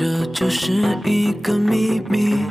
这就是一个秘密，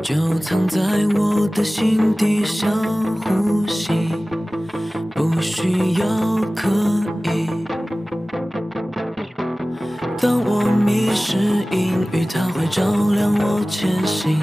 就藏在我的心底，想呼吸，不需要刻意。当我迷失阴雨，它会照亮我前行，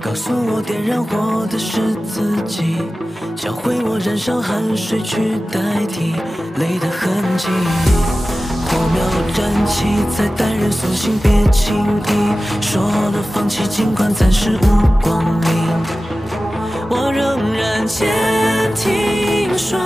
告诉我点燃火的是自己，教会我燃烧汗水去代替泪的痕迹。火苗燃起，再淡然苏醒，别轻易说了放弃，尽管暂时无光明，我仍然坚挺双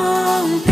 臂。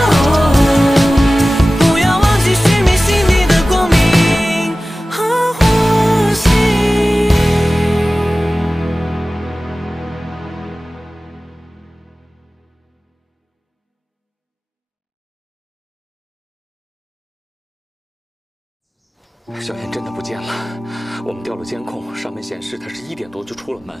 小燕真的不见了，我们调了监控，上面显示她是一点多就出了门。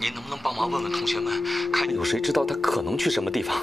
您能不能帮忙问问同学们，看有谁知道她可能去什么地方？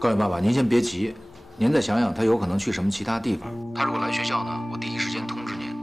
高远爸爸，您先别急，您再想想她有可能去什么其他地方。她如果来学校呢，我第一时间通知您。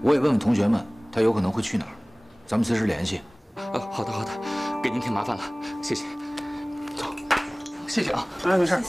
我也问问同学们，她有可能会去哪儿，咱们随时联系。啊，好的好的，给您添麻烦了，谢谢。走，谢谢啊。哎，没事。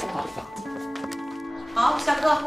好，下课。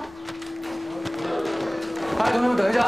哎，同学们等一下。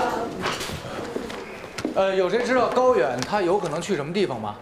呃，有谁知道高远他有可能去什么地方吗？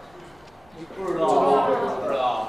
不知道，不知道。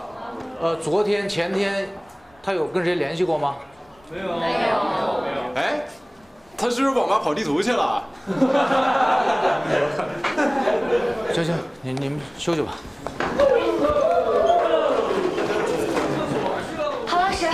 呃，昨天、前天，他有跟谁联系过吗？没有，没有，没有。哎，他是不是网吧跑地图去了？行行，你你们休息吧。郝老师，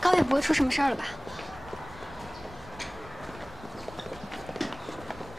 高远不会出什么事儿了吧？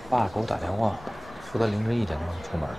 爸给我打电话，说他凌晨一点钟出门了。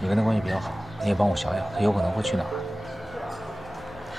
你跟他关系比较好，你也帮我想想，他有可能会去哪儿。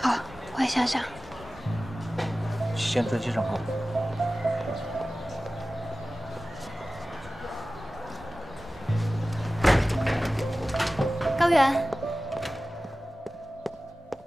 好，我也想想。先专心上课。高原，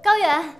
高远，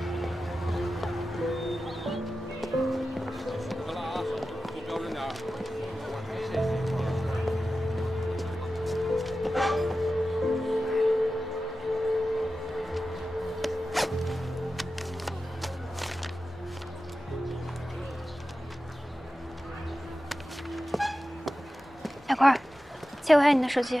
你的手机。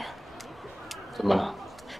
怎么了？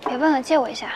别问了，借我一下。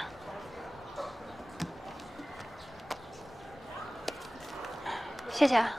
谢谢啊。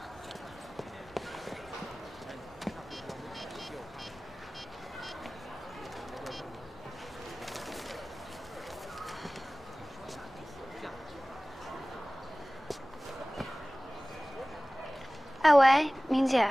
哎喂，明姐。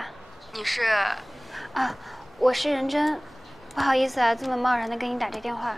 你是？啊，我是任真，不好意思啊，这么贸然的给你打这电话。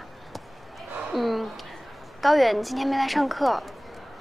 嗯，高远今天没来上课，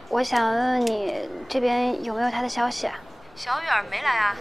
我想问问你这边有没有他的消息啊？小远没来啊？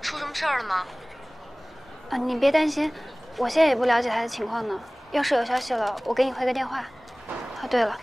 出什么事儿了吗？啊，你别担心，我现在也不了解他的情况呢。要是有消息了，我给你回个电话。哦，对了，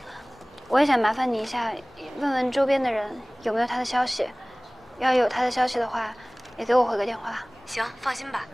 我也想麻烦你一下，问问周边的人有没有他的消息。要有他的消息的话，也给我回个电话。行，放心吧，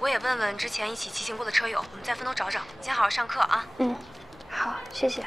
我也问问之前一起骑行过的车友，我们再分头找找。你先好好上课啊。嗯，好，谢谢。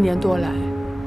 一年多来，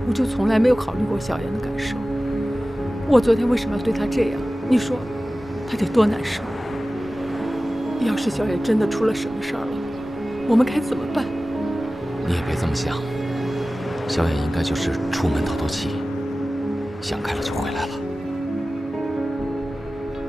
我就从来没有考虑过小妍的感受。我昨天为什么要对她这样？你说，她得多难受？要是小妍真的出了什么事儿了，我们该怎么办？你也别这么想，小妍应该就是出门透透气，想开了就回来了。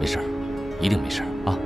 没事儿，一定没事儿啊。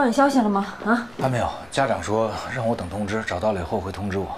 有高远消息了吗？啊？还没有，家长说让我等通知，找到了以后会通知我。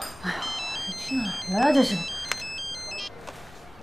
去哪儿了呀？这是？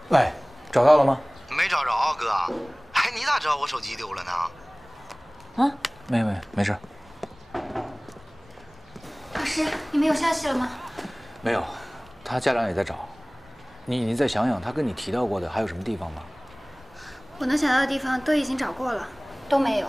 喂，找到了吗？没找着啊，哥。哎，你咋知道我手机丢了呢？啊？没没没事。老师，你们有消息了吗？没有，他家长也在找。你你再想想，他跟你提到过的还有什么地方吗？我能想到的地方都已经找过了，都没有。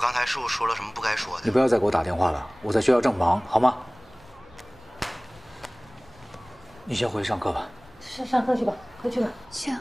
刚才是不是说了什么不该说的？你不要再给我打电话了，我在学校正忙，好吗？你先回去上课吧。上上课去吧，快去吧。行，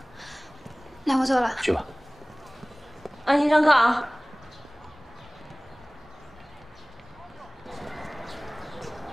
那我走了。去吧。安心上课啊。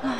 唉，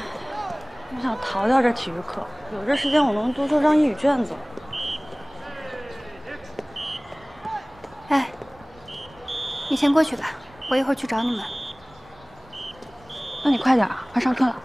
我想逃掉这体育课，有这时间我能多做张英语卷子。哎，你先过去吧，我一会儿去找你们。那你快点啊，快上课了。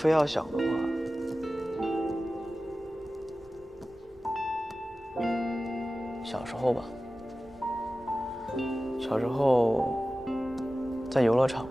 非要想的话，小时候吧，小时候在游乐场。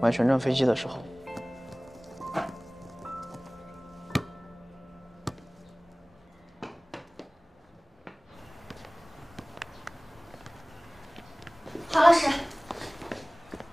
玩旋转飞机的时候，郝老师，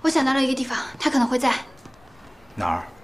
我想到了一个地方，他可能会在。哪儿？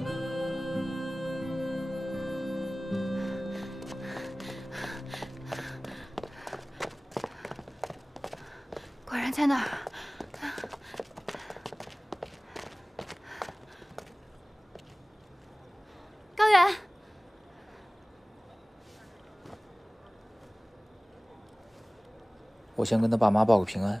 我先跟他爸妈报个平安，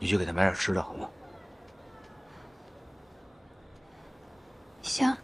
你去给他买点吃的，好吗？行。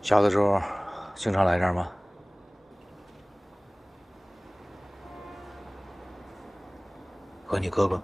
小的时候经常来这儿吗？和你哥哥。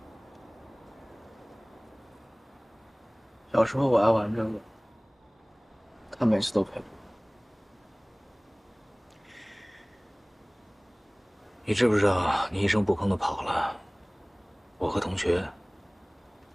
小时候我爱玩这个，他每次都陪我。你知不知道你一声不吭的跑了，我和同学，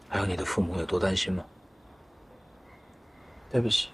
还有你的父母有多担心吗？对不起，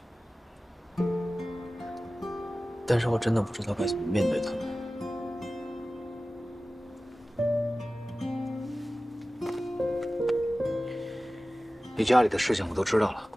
但是我真的不知道该怎么面对他们。你家里的事情我都知道了，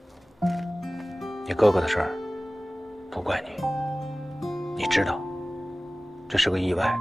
你哥哥的事儿不怪你，你知道，这是个意外。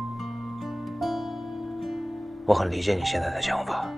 我很理解你现在的想法，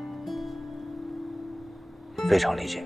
非常理解。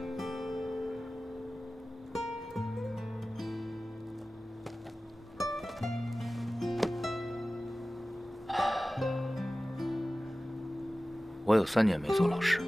我有三年没做老师，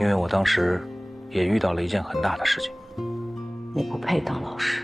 因为我当时也遇到了一件很大的事情，你不配当老师。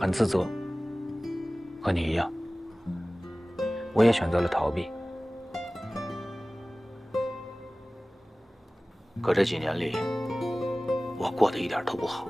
很自责，和你一样，我也选择了逃避。可这几年里，我过得一点都不好，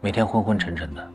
每天昏昏沉沉的，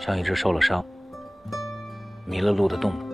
像一只受了伤。迷了路的动物，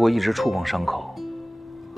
如果一直触碰伤口，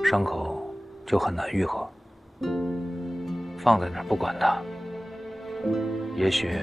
伤口就很难愈合。放在那儿不管它，也许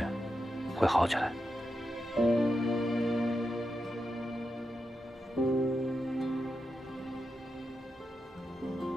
会好起来。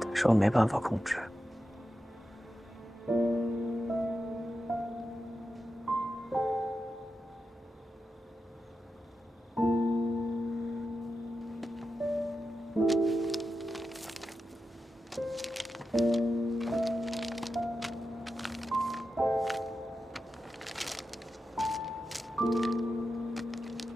但是我没办法控制。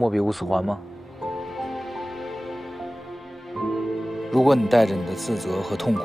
莫比乌斯环吗？如果你带着你的自责和痛苦，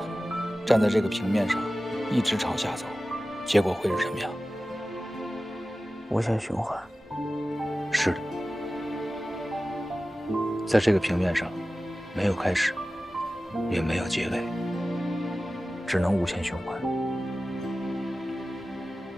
站在这个平面上，一直朝下走，结果会是什么样？无限循环。是的，在这个平面上，没有开始，也没有结尾，只能无限循环。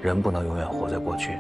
人不能永远活在过去，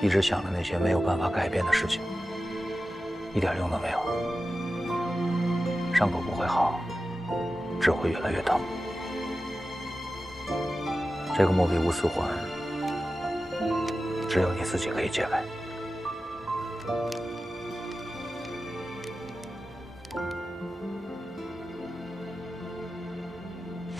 一直想着那些没有办法改变的事情，一点用都没有。伤口不会好，只会越来越疼。这个莫比乌斯环，只有你自己可以解开。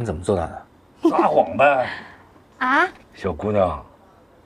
你怎么做到的？撒谎呗！啊，小姑娘，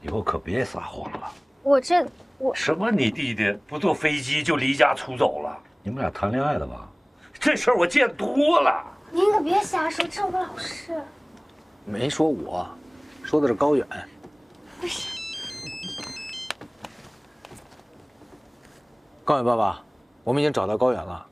以后可别撒谎了。我这我什么？你弟弟不坐飞机就离家出走了？你们俩谈恋爱的吧？这事儿我见多了。您可别瞎说，这是我老师。没说我，说的是高远。不是，高远爸爸，我们已经找到高远了，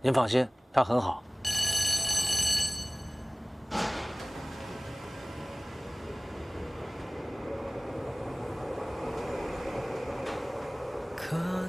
您放心，他很好。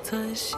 在心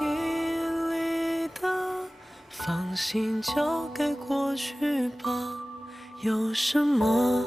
里的，放心交给过去吧。有什么，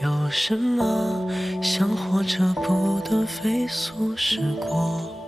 有什么，像火车不断飞速驶过。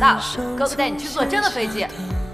大了，哥哥带你去坐真的飞机。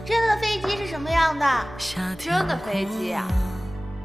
真的飞机是什么样的？真的飞机呀、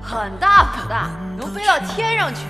很大很大，能飞到天上去，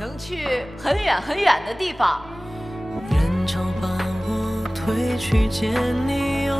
能去很远很远的地方。人潮把我推去见你，又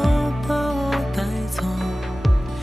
把我带走。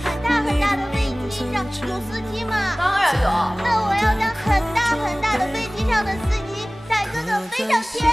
很大很大的飞机上有司机吗？当然有。那我要当很大很大的飞机上的司机，带哥哥飞上天。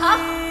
好。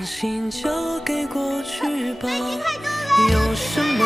放心交给过去吧。有什么，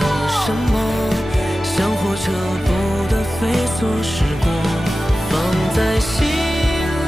有什么，像火车不断飞速驶过，放在心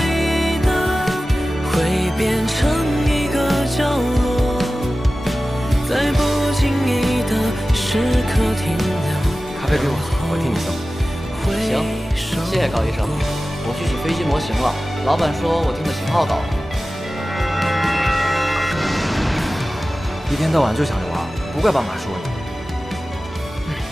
里的，会变成一个角落，在不经意的时刻停留。咖啡给我，我替你送。行，谢谢高医生。我去取飞机模型了，老板说我订的型号到了。一天到晚就想着玩，不怪爸妈说你。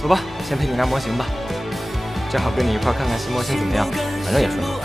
走吧，先陪你拿模型吧，正好跟你一块看看新模型怎么样，反正也顺路。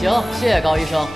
行，谢谢高医生。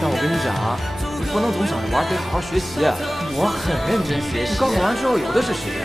但我跟你讲啊，你不能总想着玩，得好好学习。我很认真学习。你高考完之后有的是时间，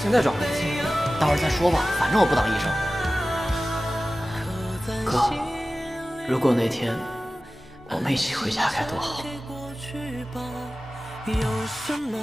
现在找孩子。到时候再说吧，反正我不当医生。哥，如果那天我们一起回家该多好。吧有什么，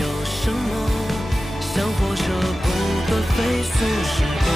有什么，像火车不断飞速驶过，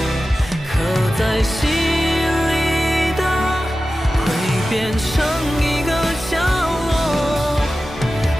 刻在心里的，会变成一个角落，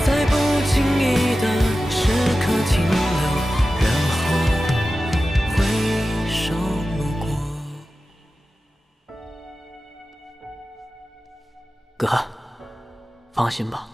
在不经意的时刻停留，然后挥手路过。哥，放心吧。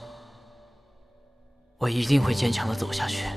我一定会坚强的走下去。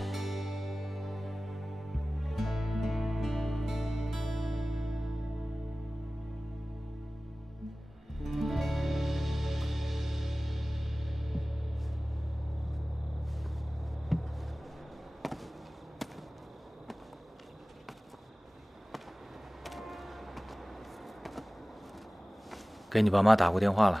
给你爸妈打过电话了，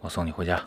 我送你回家。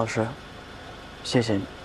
老师，谢谢你。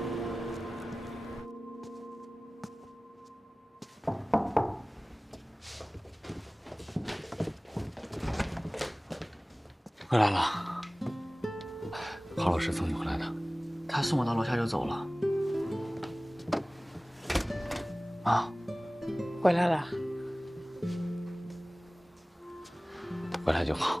就好。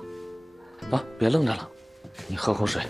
啊，别愣着了，你喝口水。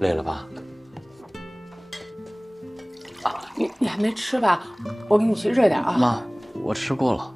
累了吧？你你还没吃吧？我给你去热点啊。妈，我吃过了。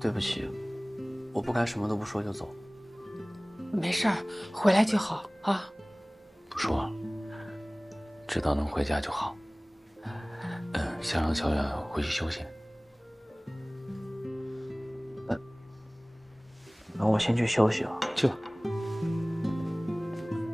对不起，我不该什么都不说就走。没事儿，回来就好啊。知道能回家就好。嗯，先让小远回去休息。那我先去休息了。去吧。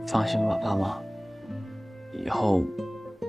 放心吧，爸妈，以后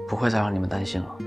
不会再让你们担心了。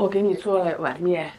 我给你做了碗面，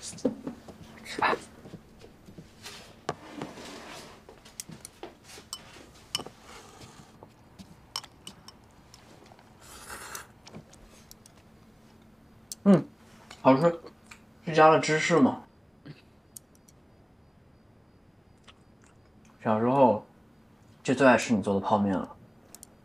吃吧。嗯，好吃，是加了芝士吗？小时候就最爱吃你做的泡面了，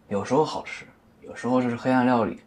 有时候好吃，有时候这是黑暗料理。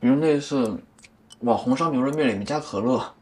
比如那一次，往红烧牛肉面里面加可乐，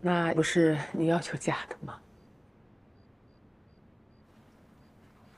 那不是你要求加的吗？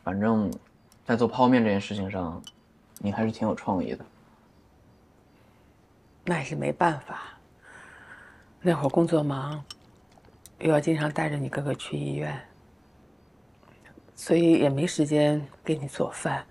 反正，在做泡面这件事情上，你还是挺有创意的。那也是没办法，那会儿工作忙，又要经常带着你哥哥去医院，所以也没时间给你做饭。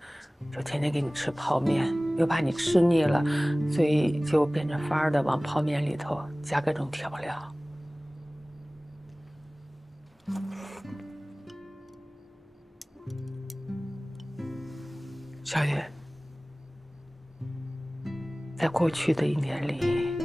就天天给你吃泡面，又怕你吃腻了，所以就变着法儿的往泡面里头加各种调料。小月，在过去的一年里，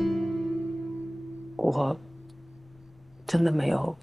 我真的没有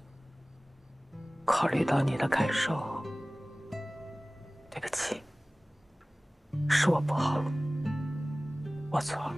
考虑到你的感受，对不起。是我不好，我错了。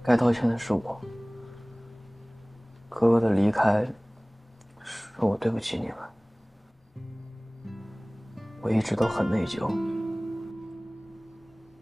该道歉的是我，哥哥的离开，是我对不起你们。我一直都很内疚。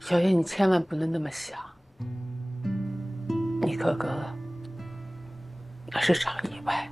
小叶，你千万不能那么想。你哥哥。那是场意外，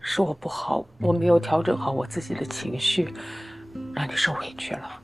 是我不好，我没有调整好我自己的情绪，让你受委屈了。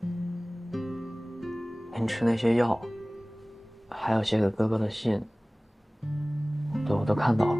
您吃那些药，还有写给哥哥的信，对我都看到了。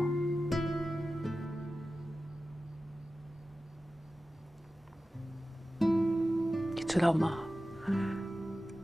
你知道吗？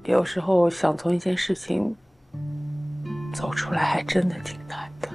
有时候想从一件事情。走出来还真的挺难的，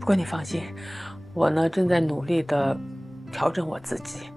不过你放心，我呢正在努力的调整我自己，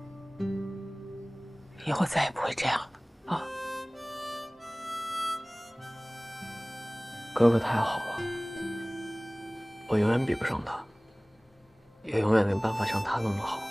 以后再也不会这样了啊！哥哥太好了，我永远比不上他，也永远没办法像他那么好。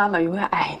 妈妈永远爱你。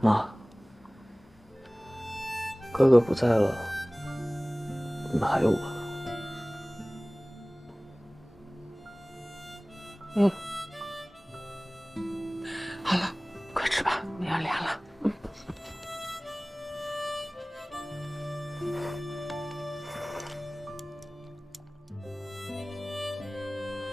妈，哥哥不在了，你们还有我。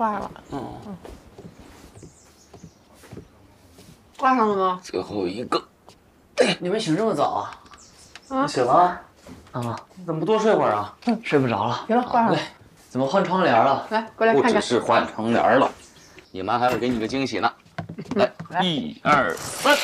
挂上了。嗯，挂上了吗？最后一个。你们醒这么早啊？啊，醒了。啊，你怎么不多睡会儿啊？睡不着了。行了，挂上了。怎么换窗帘了？来，过来看看。不只是换窗帘了，你妈还会给你个惊喜呢。来，一二三。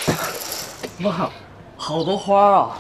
哇，好多花啊！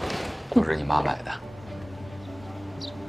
都是你妈买的。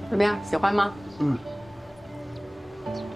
怎么样，喜欢吗？嗯。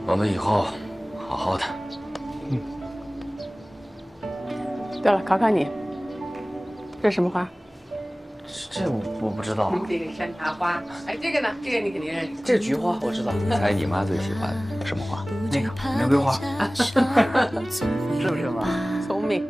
我们以后好好的。嗯。对了，考考你，这是什么花？这我我不知道。这个山茶花。哎，这个呢？这个你肯定认识。这菊花我知道。你猜你妈最喜欢什么花？那个玫瑰花。是不是嘛？聪明。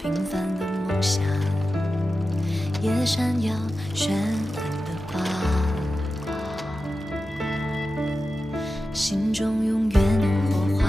平凡的梦想也闪耀绚烂心中永远有火花。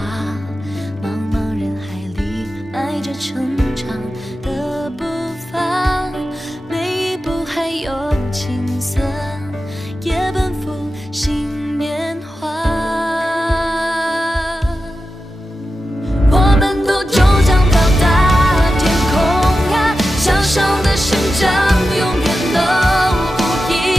茫茫人海里，爱着城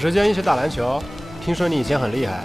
时间一起打篮球。听说你以前很厉害。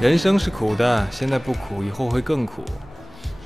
人生是苦的，现在不苦，以后会更苦；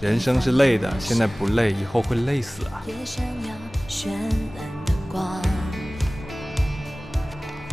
人生是累的，现在不累，以后会累死啊！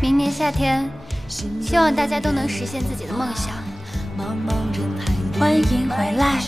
明年夏天，希望大家都能实现自己的梦想。茫茫人海，欢迎回来。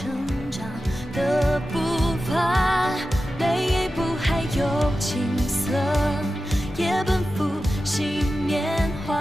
成长的步伐，每一步还有青色，也奔赴新年华。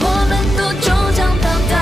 我们都终将到达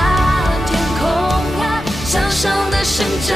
天空呀，向上的生长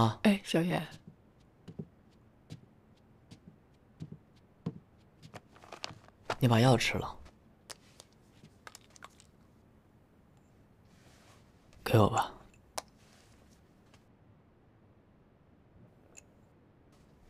妈，哎，小野，你把药吃了，给我吧。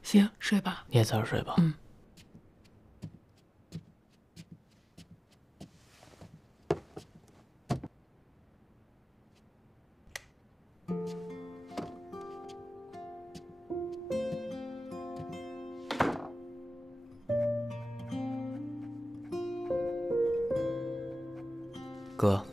行，睡吧。你也早点睡吧。嗯。哥，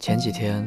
前几天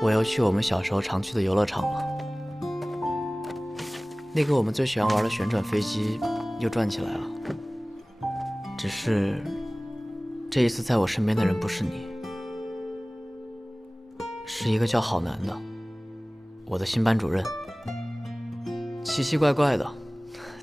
我又去我们小时候常去的游乐场了。那个我们最喜欢玩的旋转飞机又转起来了。只是这一次在我身边的人不是你。是一个叫郝楠的，我的新班主任。奇奇怪怪的，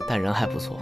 但人还不错。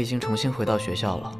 已经重新回到学校了，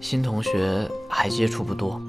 新同学还接触不多，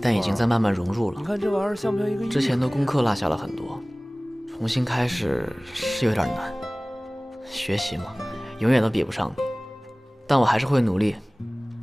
但已经在慢慢融入了。你看这玩意儿像不像一个？之前的功课落下了很多，重新开始是有点难。学习嘛，永远都比不上你，但我还是会努力，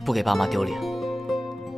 不给爸妈丢脸。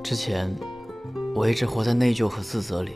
之前我一直活在内疚和自责里，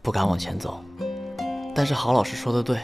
不敢往前走。但是郝老师说的对，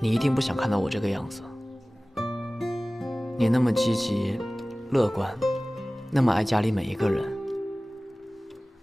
你一定不想看到我这个样子。你那么积极、乐观，那么爱家里每一个人，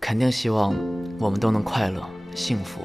肯定希望我们都能快乐、幸福。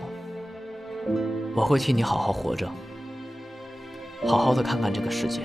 我会替你好好活着，好好的看看这个世界。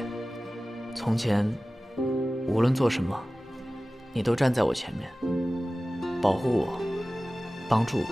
从前，无论做什么，你都站在我前面，保护我，帮助我。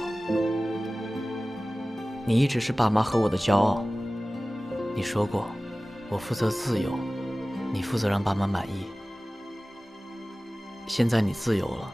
你一直是爸妈和我的骄傲。你说过，我负责自由，你负责让爸妈满意。现在你自由了，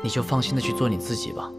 你就放心的去做你自己吧。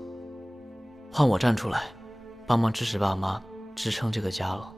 换我站出来，帮忙支持爸妈，支撑这个家了。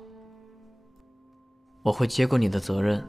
我会接过你的责任，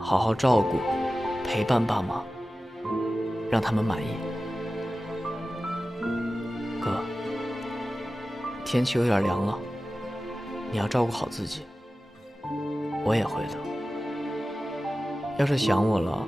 好好照顾、陪伴爸妈，让他们满意。哥。天气有点凉了，你要照顾好自己。我也会的。要是想我了，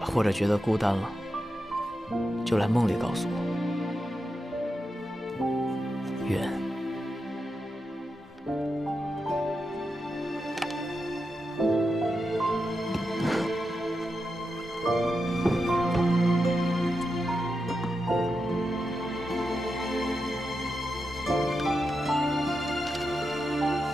或者觉得孤单了，就来梦里告诉我。远。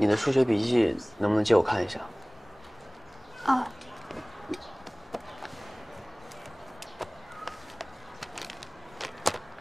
你的数学笔记能不能借我看一下？啊。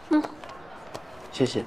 嗯。谢谢。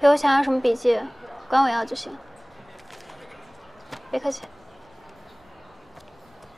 以后想要什么笔记，管我要就行。别客气。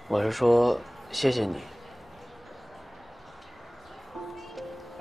我是说，谢谢你，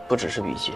不只是笔记。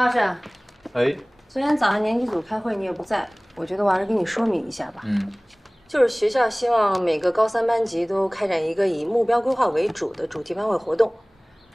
高老师，哎，昨天早上年级组开会你也不在，我觉得我还是跟你说明一下吧。嗯，就是学校希望每个高三班级都开展一个以目标规划为主的主题班会活动，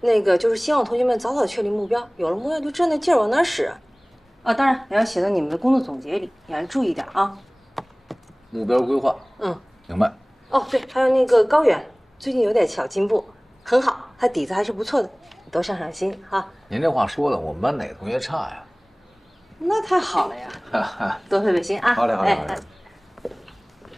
那个就是希望同学们早早确立目标，有了目标就知道那劲儿往哪使。啊，当然也要写到你们的工作总结里，你还注意点啊。目标规划，嗯，明白。哦，对，还有那个高远，最近有点小进步，很好，他底子还是不错的，你多上上心哈。您这话说的，我们班哪个同学差呀？那太好了呀，多费费心啊。好嘞，好嘞，好嘞。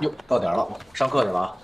哟，到点了，上课去了啊。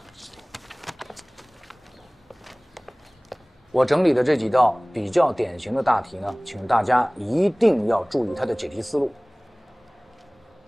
我整理的这几道比较典型的大题呢，请大家一定要注意它的解题思路。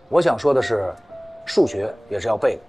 我想说的是，数学也是要背的，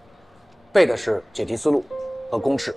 背的是解题思路和公式，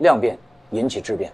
量变引起质变，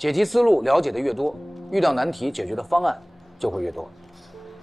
解题思路了解的越多，遇到难题解决的方案就会越多。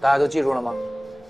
大家都记住了吗？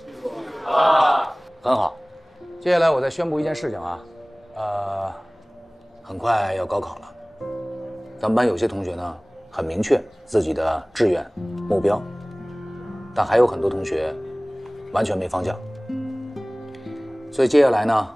记住了。很好。接下来我再宣布一件事情啊，呃，很快要高考了，咱们班有些同学呢很明确自己的志愿目标，但还有很多同学完全没方向。所以接下来呢，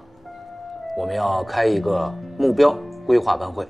我们要开一个目标规划班会，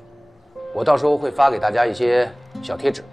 我到时候会发给大家一些小贴纸，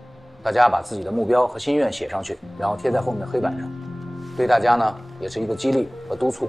大家把自己的目标和心愿写上去，然后贴在后面的黑板上，对大家呢也是一个激励和督促。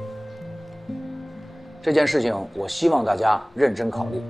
这件事情我希望大家认真考虑，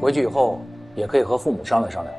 回去以后也可以和父母商量商量，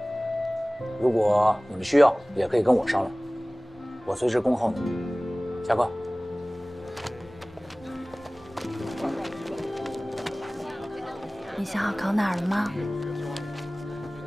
如果你们需要，也可以跟我商量，我随时恭候你们。下课。你想好考哪儿了吗？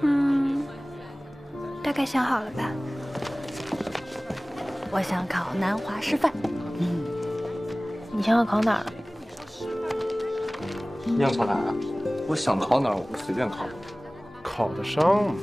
嗯，大概想好了吧。我想考南华师范。嗯你想要考哪儿了？你想考哪啊？我想考哪儿，我随便考。考得上吗？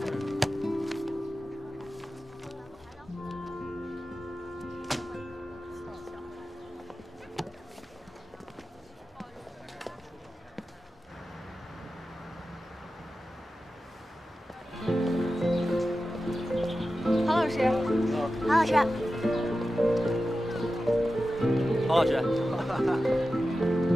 好老师。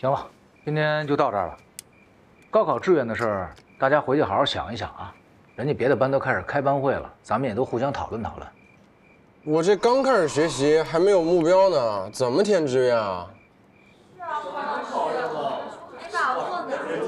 行了，今天就到这儿了。高考志愿的事儿，大家回去好好想一想啊。人家别的班都开始开班会了，咱们也都互相讨论讨论。我这刚开始学习，还没有目标呢，怎么填志愿啊？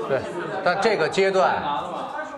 对，但这个阶段，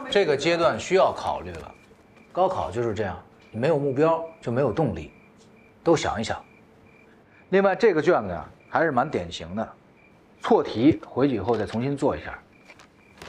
这个阶段需要考虑了。高考就是这样，你没有目标就没有动力，都想一想。另外，这个卷子呀还是蛮典型的，错题回去以后再重新做一下，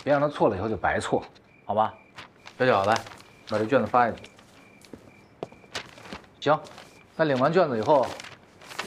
别让它错了以后就白错，好吧？小小来，把这卷子发下去。行，那领完卷子以后，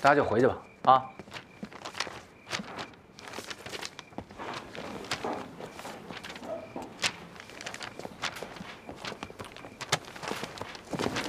大家就回去吧，啊。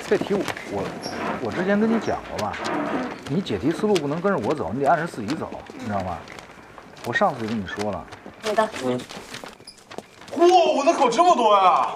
这题我我我之前跟你讲过吧，你解题思路不能跟着我走，你得按着自己走，你知道吗？我上次就跟你说了。你的。嗯。哇，我能考这么多呀！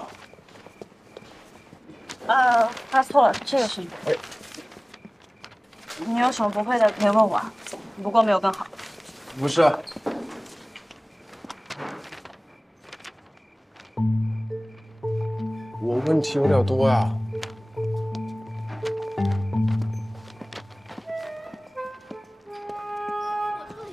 呃，发错了，这个是你的。你有什么不会的可以问我，不过没有更好。不是。我问题有点多呀。来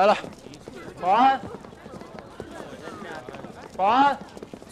来了，保安，保安，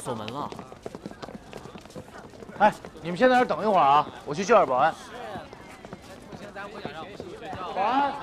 锁门了。哎，你们先在这儿等一会儿啊，我去叫点保安。保安，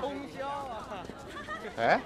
通宵啊！哎，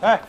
哎，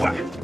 喂。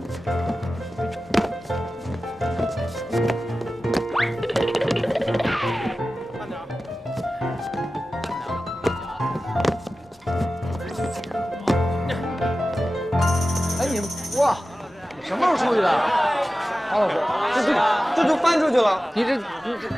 去了。你这你这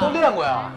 都练过呀？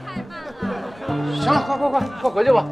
行了，快快快快回去吧，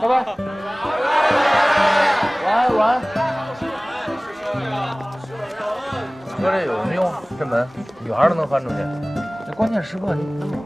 拜拜。晚安晚安。说这有什么用？这门女孩都能翻出去，那关键时刻你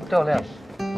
掉链子。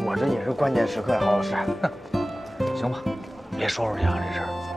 我这也是关键时刻呀，郝老师。行吧，别说出去啊这事儿。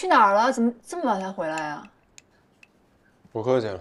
去哪儿了？怎么这么晚才回来啊？不客气了。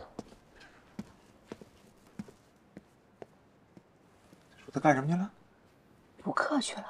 说他干什么去了？补课去了。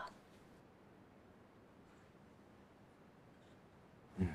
嗯。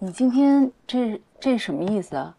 你今天这这什么意思啊？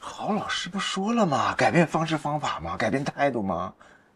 郝老师不说了吗？改变方式方法吗，改变态度吗，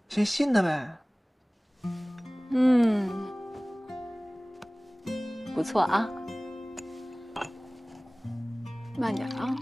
先信他呗。嗯，不错啊。慢点啊。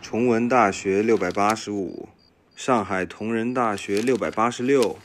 崇文大学六百八十五，上海同仁大学六百八十六，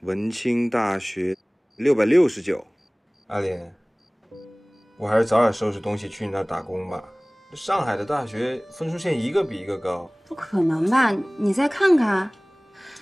文清大学六百六十九。阿莲，我还是早点收拾东西去你那儿打工吧。上海的大学分数线一个比一个高。不可能吧？你再看看，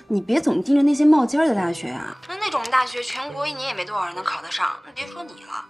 你别总盯着那些冒尖的大学啊。那那种大学，全国一年也没多少人能考得上，那别说你了。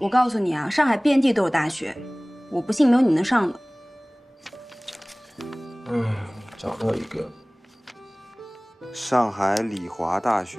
我告诉你啊，上海遍地都是大学，我不信没有你能上的。嗯，找到一个，上海理华大学，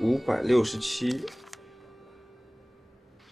五百六十七。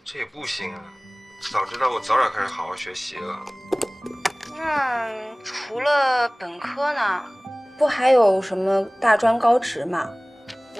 这也不行啊！早知道我早点开始好好学习了。那除了本科呢，不还有什么大专、高职吗？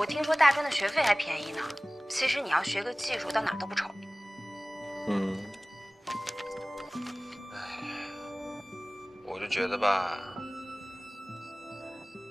我听说大专的学费还便宜呢。其实你要学个技术，到哪都不愁。嗯。我就觉得吧，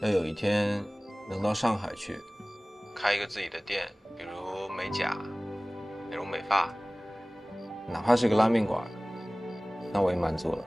要有一天能到上海去，开一个自己的店，比如美甲、美容美发，哪怕是个拉面馆，那我也满足了。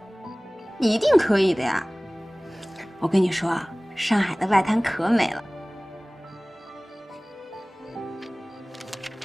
你一定可以的呀！我跟你说啊，上海的外滩可美了。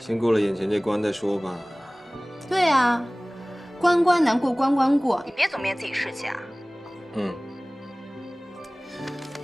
先过了眼前这关再说吧。对啊，关关难过关关过，你别总灭自己士气啊。嗯，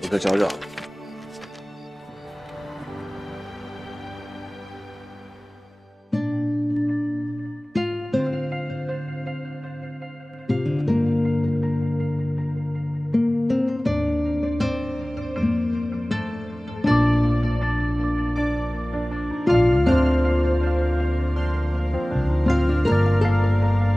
我再找找。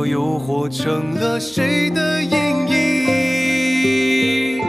我又活成了谁的阴影。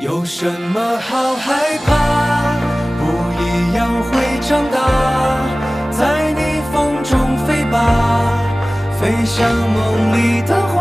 有什么好害怕？不一样会长大，在逆风中飞吧，飞向梦里的。